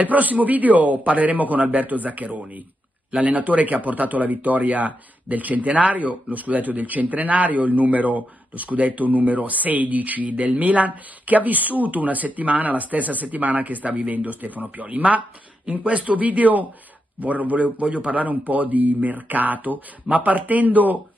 Nel prossimo video parleremo con Alberto Zaccheroni, l'allenatore che ha portato la vittoria del centenario, lo scudetto del centenario, numero, lo scudetto numero 16 del Milan, che ha vissuto una settimana, la stessa settimana che sta vivendo Stefano Pioli. Ma in questo video voglio, voglio parlare un po' di mercato, ma partendo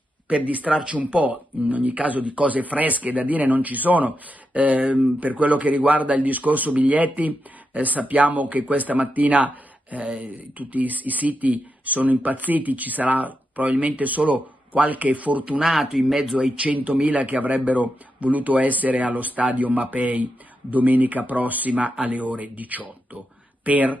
per distrarci un po', in ogni caso di cose fresche da dire non ci sono, eh, per quello che riguarda il discorso biglietti, eh, sappiamo che questa mattina eh, tutti i, i, siti sono impazziti, ci sarà probabilmente solo qualche fortunato in mezzo ai 100.000 che avrebbero voluto essere allo stadio Mapei domenica prossima alle ore 18 per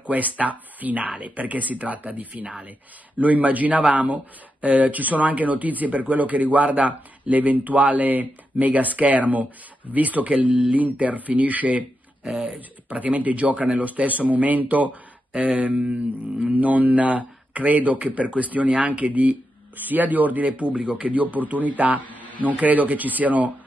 questa finale, perché si tratta di finale. Lo immaginavamo, eh, ci sono anche notizie per quello che riguarda l'eventuale megaschermo, visto che l'Inter finisce eh, praticamente gioca nello stesso momento, ehm, non credo che per questioni anche di sia di ordine pubblico che di opportunità, non credo che ci siano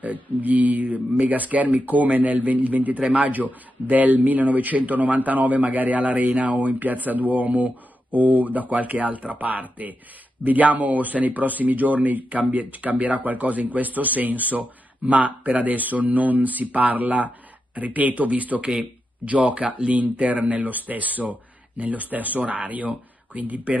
eh, gli megaschermi come nel 20, il 23 maggio del 1999, magari all'Arena o in Piazza Duomo o da qualche altra parte. Vediamo se nei prossimi giorni cambi- cambierà qualcosa in questo senso, ma per adesso non si parla ripeto, visto che gioca l'Inter nello stesso, nello stesso orario, quindi per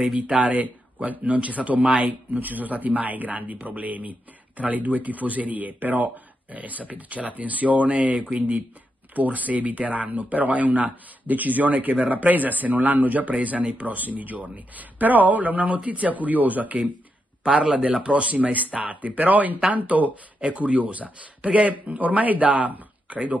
evitare, non, c'è stato mai, non ci sono stati mai grandi problemi tra le due tifoserie, però eh, sapete c'è la tensione, quindi forse eviteranno, però è una decisione che verrà presa se non l'hanno già presa nei prossimi giorni. Però una notizia curiosa che parla della prossima estate, però intanto è curiosa, perché ormai da credo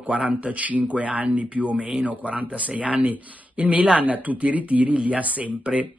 45 anni più o meno, 46 anni, il Milan tutti i ritiri li ha sempre,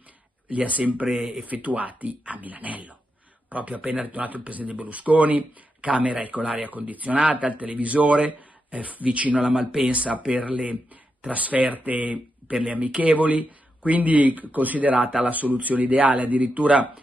li ha sempre effettuati a Milanello. Proprio appena ritornato il presidente Berlusconi, camera con ecco, l'aria condizionata, il televisore, eh, vicino alla Malpensa per le trasferte, per le amichevoli, quindi considerata la soluzione ideale. Addirittura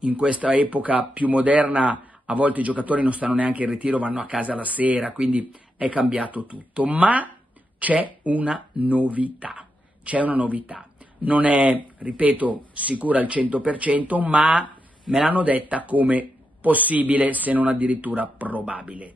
in questa epoca più moderna a volte i giocatori non stanno neanche in ritiro, vanno a casa la sera, quindi è cambiato tutto. Ma c'è una novità, c'è una novità. Non è, ripeto, sicura al 100%, ma me l'hanno detta come possibile, se non addirittura probabile.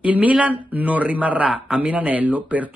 Il Milan non rimarrà a Milanello per,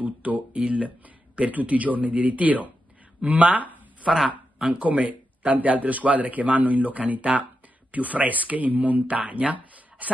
il, per tutti i giorni di ritiro, ma farà, come tante altre squadre che vanno in località più fresche, in montagna,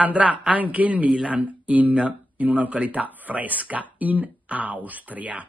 andrà anche il Milan in, in una località fresca, in Austria.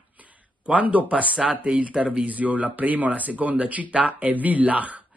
Quando passate il Tarvisio, la prima o la seconda città è Villach,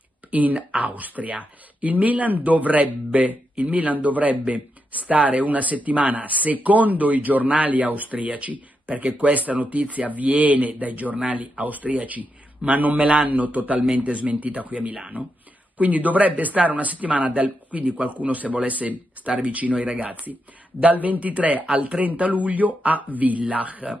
in Austria. Il Milan dovrebbe, il Milan dovrebbe stare una settimana, secondo i giornali austriaci, perché questa notizia viene dai giornali austriaci, ma non me l'hanno totalmente smentita qui a Milano, quindi dovrebbe stare una settimana, dal, quindi qualcuno se volesse stare vicino ai ragazzi, dal 23 al 30 luglio a Villach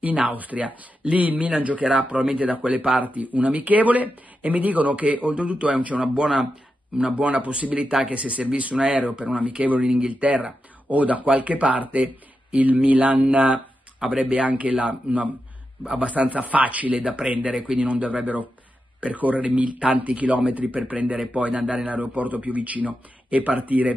in Austria. Lì il Milan giocherà probabilmente da quelle parti un amichevole e mi dicono che oltretutto c'è una buona, una buona possibilità che se servisse un aereo per un amichevole in Inghilterra o da qualche parte il Milan avrebbe anche la, una, abbastanza facile da prendere, quindi non dovrebbero percorrere mil, tanti chilometri per prendere poi ad andare all'aeroporto più vicino e partire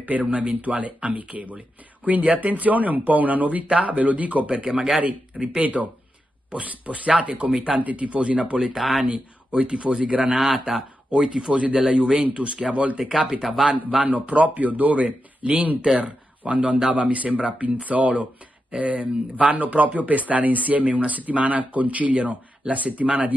per un eventuale amichevole. Quindi attenzione, un po' una novità, ve lo dico perché magari, ripeto, poss- possiate come i tanti tifosi napoletani o i tifosi Granata o i tifosi della Juventus che a volte capita van- vanno proprio dove l'Inter, quando andava mi sembra a Pinzolo, ehm, vanno proprio per stare insieme una settimana, conciliano la settimana di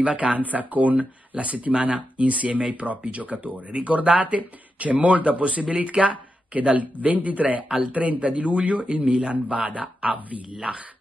vacanza con la settimana insieme ai propri giocatori. Ricordate, c'è molta possibilità che dal 23 al 30 di luglio il Milan vada a Villach.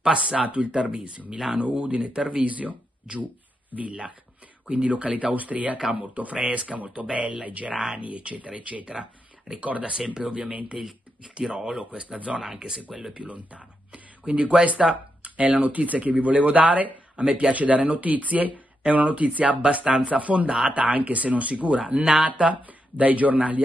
Passato il Tarvisio, Milano, Udine, Tarvisio, giù Villach. Quindi località austriaca molto fresca, molto bella, i gerani, eccetera, eccetera. Ricorda sempre ovviamente il il Tirolo, questa zona, anche se quello è più lontano. Quindi questa è la notizia che vi volevo dare. A me piace dare notizie, è una notizia abbastanza fondata, anche se non sicura, nata dai giornali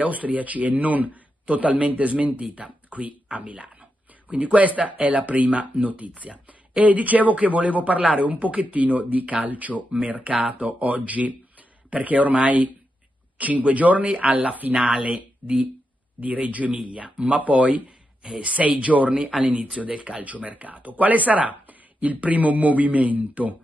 austriaci e non totalmente smentita qui a Milano. Quindi questa è la prima notizia. e dicevo che volevo parlare un pochettino di calcio mercato oggi, perché ormai cinque giorni alla finale di, di Reggio Emilia, ma poi eh, sei giorni all'inizio del calcio mercato. Quale sarà il primo movimento?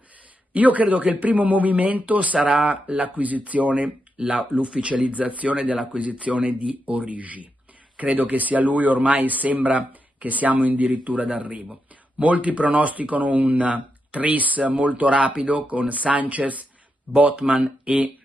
Io credo che il primo movimento sarà l'acquisizione, la, l'ufficializzazione dell'acquisizione di Origi. Credo che sia lui, ormai sembra che siamo addirittura d'arrivo. Molti pronosticano un tris molto rapido con Sanchez, Botman e,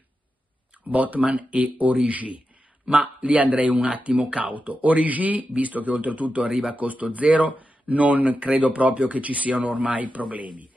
Botman e Origi, ma lì andrei un attimo cauto. Origi, visto che oltretutto arriva a costo zero, non credo proprio che ci siano ormai problemi.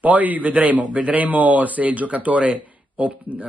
Poi vedremo, vedremo se il giocatore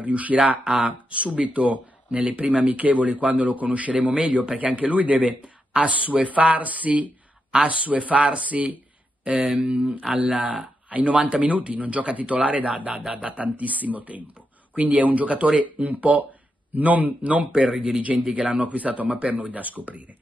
riuscirà a subito nelle prime amichevoli quando lo conosceremo meglio, perché anche lui deve assuefarsi, assuefarsi ehm, alla, ai 90 minuti, non gioca titolare da, da, da, da, tantissimo tempo. Quindi è un giocatore un po' non, non per i dirigenti che l'hanno acquistato, ma per noi da scoprire.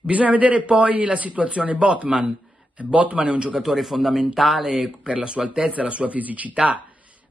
Bisogna vedere poi la situazione Botman. Botman è un giocatore fondamentale per la sua altezza la sua fisicità.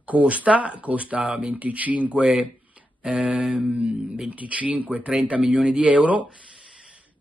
Costa, costa 25, ehm, 25-30 milioni di euro.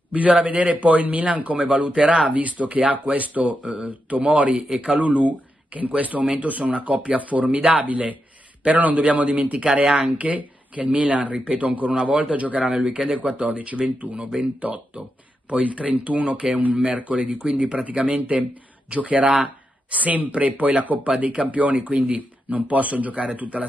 Bisogna vedere poi il Milan come valuterà, visto che ha questo eh, Tomori e Calulu, che in questo momento sono una coppia formidabile. Però non dobbiamo dimenticare anche che il Milan, ripeto ancora una volta, giocherà nel weekend del 14, 21, 28 poi il 31 che è un mercoledì, quindi praticamente giocherà sempre poi la Coppa dei Campioni, quindi non possono giocare tutta la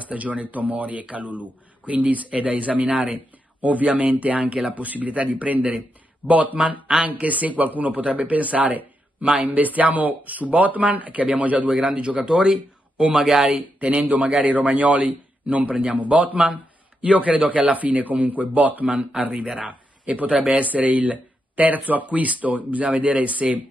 stagione Tomori e Calulu. Quindi è da esaminare ovviamente anche la possibilità di prendere Botman, anche se qualcuno potrebbe pensare ma investiamo su Botman che abbiamo già due grandi giocatori o magari tenendo magari Romagnoli non prendiamo Botman. Io credo che alla fine comunque Botman arriverà e potrebbe essere il Terzo acquisto, bisogna vedere se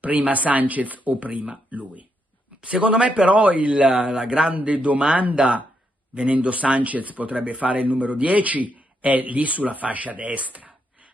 prima Sanchez o prima lui. Secondo me però il, la grande domanda, venendo Sanchez potrebbe fare il numero 10, è lì sulla fascia destra.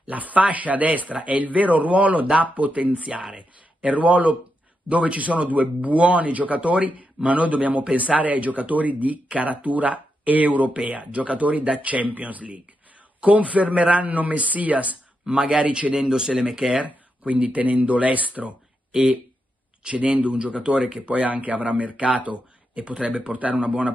La fascia destra è il vero ruolo da potenziare, è il ruolo dove ci sono due buoni giocatori, ma noi dobbiamo pensare ai giocatori di caratura europea, giocatori da Champions League. Confermeranno Messias magari cedendo Selemeker, quindi tenendo l'estro e cedendo un giocatore che poi anche avrà mercato e potrebbe portare una buona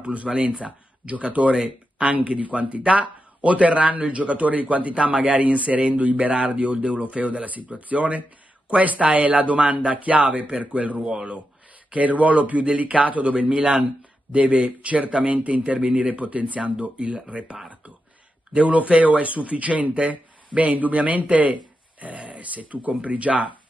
plusvalenza, giocatore anche di quantità, o terranno il giocatore di quantità magari inserendo i Berardi o il Deulofeo della situazione? Questa è la domanda chiave per quel ruolo, che è il ruolo più delicato dove il Milan deve certamente intervenire potenziando il reparto. Deulofeo è sufficiente? Beh, indubbiamente eh, se tu compri già,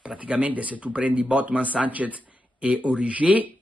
praticamente se tu prendi Botman, Sanchez e Origi,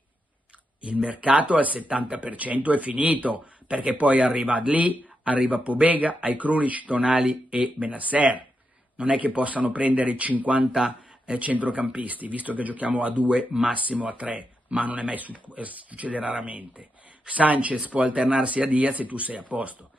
il mercato al 70% è finito, perché poi arriva Adli, arriva Pobega, hai Krunic, Tonali e Benasser. Non è che possano prendere 50 eh, centrocampisti, visto che giochiamo a due, massimo a tre, ma non è mai su- succede raramente. Sanchez può alternarsi a Dia se tu sei a posto.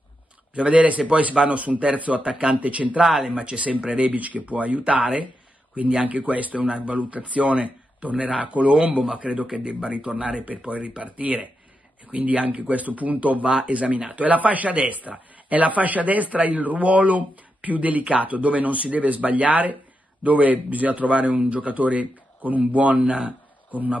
Bisogna vedere se poi si vanno su un terzo attaccante centrale, ma c'è sempre Rebic che può aiutare, quindi anche questo è una valutazione, tornerà a Colombo, ma credo che debba ritornare per poi ripartire. E quindi anche questo punto va esaminato. È la fascia destra, è la fascia destra il ruolo più delicato, dove non si deve sbagliare, dove bisogna trovare un giocatore con un buon, con una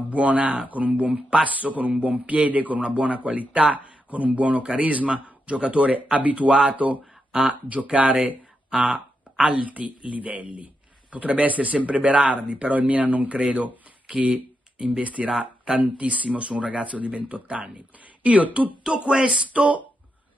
buona, con un buon passo, con un buon piede, con una buona qualità, con un buono carisma, giocatore abituato a giocare a alti livelli. Potrebbe essere sempre Berardi, però il Milan non credo che investirà tantissimo su un ragazzo di 28 anni. Io tutto questo,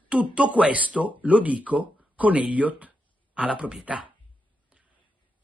tutto questo lo dico con Elliott alla proprietà.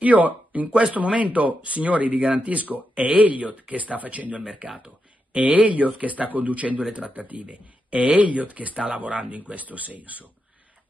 Io in questo momento, signori, vi garantisco, è Elliott che sta facendo il mercato, è Elliott che sta conducendo le trattative, è Elliott che sta lavorando in questo senso,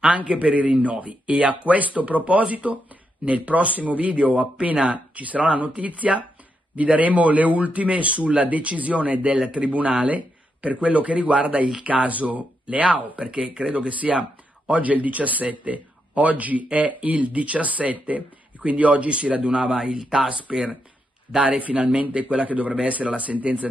anche per i rinnovi. E a questo proposito, nel prossimo video, appena ci sarà la notizia, vi daremo le ultime sulla decisione del Tribunale per quello che riguarda il caso Leao, perché credo che sia oggi il 17, oggi è il 17 e quindi oggi si radunava il TAS per dare finalmente quella che dovrebbe essere la sentenza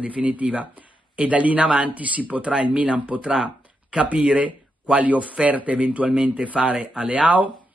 definitiva e da lì in avanti si potrà, il Milan potrà capire quali offerte eventualmente fare alle AO,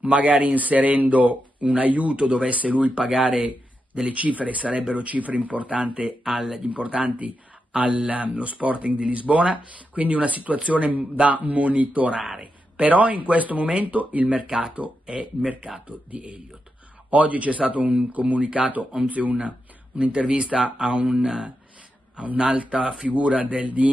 magari inserendo un aiuto dovesse lui pagare delle cifre, sarebbero cifre importanti, al, importanti allo Sporting di Lisbona, quindi una situazione da monitorare. Però in questo momento il mercato è il mercato di Elliott. Oggi c'è stato un comunicato, anzi una, un'intervista a, un, a, un'alta figura del, di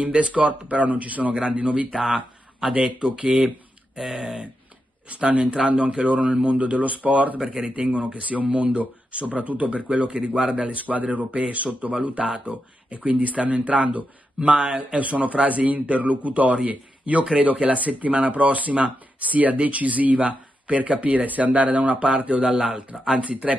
Investcorp, però non ci sono grandi novità, ha detto che eh, stanno entrando anche loro nel mondo dello sport perché ritengono che sia un mondo, soprattutto per quello che riguarda le squadre europee, sottovalutato e quindi stanno entrando, ma eh, sono frasi interlocutorie. Io credo che la settimana prossima sia decisiva per capire se andare da una parte o dall'altra, anzi tre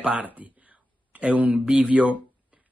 parti. È un bivio,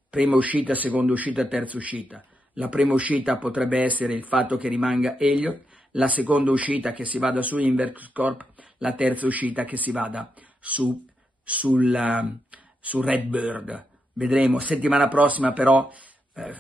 prima uscita, seconda uscita, terza uscita. La prima uscita potrebbe essere il fatto che rimanga Elliott, la seconda uscita che si vada su Inverscorp, la terza uscita che si vada su, sul, uh, su Redbird. Vedremo, settimana prossima però eh,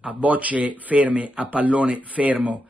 a bocce ferme, a pallone fermo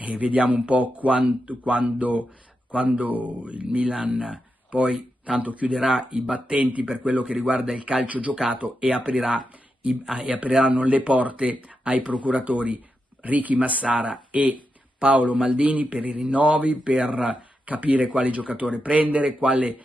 e vediamo un po' quando, quando, quando il Milan poi tanto chiuderà i battenti per quello che riguarda il calcio giocato e, aprirà, e apriranno le porte ai procuratori Ricky Massara e Paolo Maldini per i rinnovi, per capire quale giocatore prendere, quale,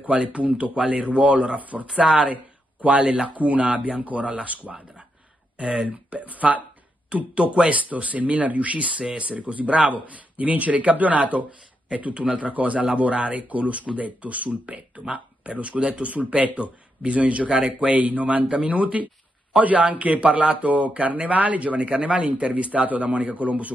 quale punto, quale ruolo rafforzare, quale lacuna abbia ancora la squadra. Eh, fa tutto questo, se il Milan riuscisse a essere così bravo di vincere il campionato, è tutta un'altra cosa lavorare con lo scudetto sul petto, ma per lo scudetto sul petto bisogna giocare quei 90 minuti Oggi ha anche parlato Carnevali, Giovanni Carnevali, intervistato da Monica Colombo su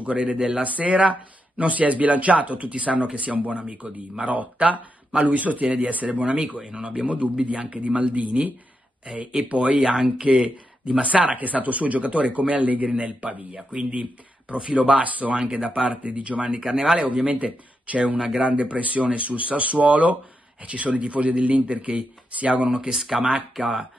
Corriere della Sera. Non si è sbilanciato, tutti sanno che sia un buon amico di Marotta, ma lui sostiene di essere buon amico e non abbiamo dubbi di anche di Maldini eh, e poi anche di Massara che è stato suo giocatore come Allegri nel Pavia. Quindi profilo basso anche da parte di Giovanni Carnevale. Ovviamente c'è una grande pressione sul Sassuolo e ci sono i tifosi dell'Inter che si augurano che Scamacca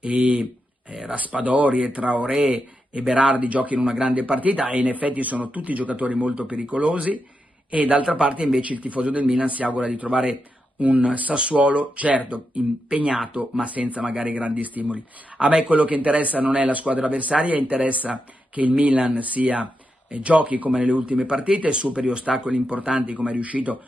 e eh, Raspadori e Traoré e Berardi giochino una grande partita e in effetti sono tutti giocatori molto pericolosi e d'altra parte invece il tifoso del Milan si augura di trovare un Sassuolo certo impegnato ma senza magari grandi stimoli. A me quello che interessa non è la squadra avversaria, interessa che il Milan sia eh, giochi come nelle ultime partite, superi ostacoli importanti come è riuscito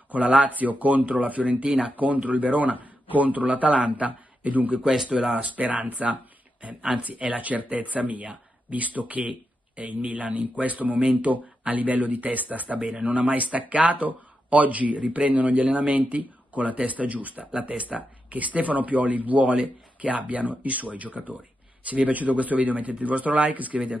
con la Lazio contro la Fiorentina, contro il Verona, contro l'Atalanta e dunque questa è la speranza eh, anzi è la certezza mia, visto che eh, il Milan in questo momento a livello di testa sta bene, non ha mai staccato, oggi riprendono gli allenamenti con la testa giusta, la testa che Stefano Pioli vuole che abbiano i suoi giocatori. Se vi è piaciuto questo video mettete il vostro like, iscrivetevi al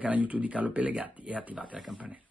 canale YouTube di Carlo Pellegatti e attivate la campanella.